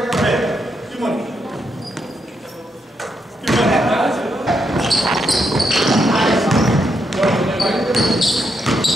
Thank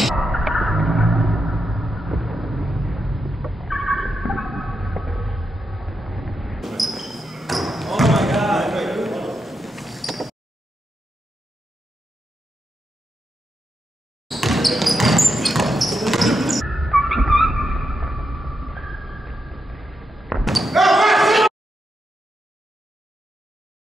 you.